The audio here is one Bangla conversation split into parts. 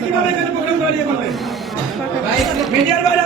কীভাবে কীভাবে প্রোগ্রাম চালিয়ে মিডিয়ার বাইরে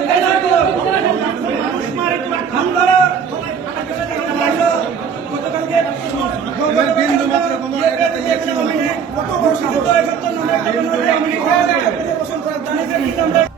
আমরা গতকালকে আমরা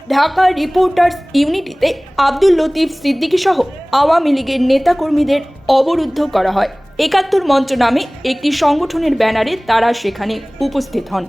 ঢাকা রিপোর্টার্স ইউনিটিতে আব্দুল লতিফ সিদ্দিকী সহ আওয়ামী লীগের নেতাকর্মীদের অবরুদ্ধ করা হয়। একাত্তর মঞ্চ নামে একটি সংগঠনের ব্যানারে তারা সেখানে উপস্থিত হন।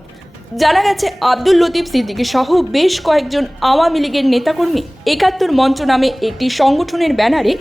জানা গেছে, আব্দুল লতিফ সিদ্দিকী সহ বেশ কয়েকজন আওয়ামী লীগের নেতাকর্মী একাত্তর মঞ্চ নামে একটি সংগঠনের ব্যানারে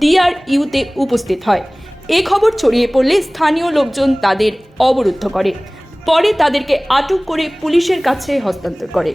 ডিআরইউতে উপস্থিত হয়। এ খবর ছড়িয়ে পড়লে স্থানীয় লোকজন তাদের অবরুদ্ধ করে। পরে তাদেরকে আটক করে পুলিশের কাছে হস্তান্তর করে।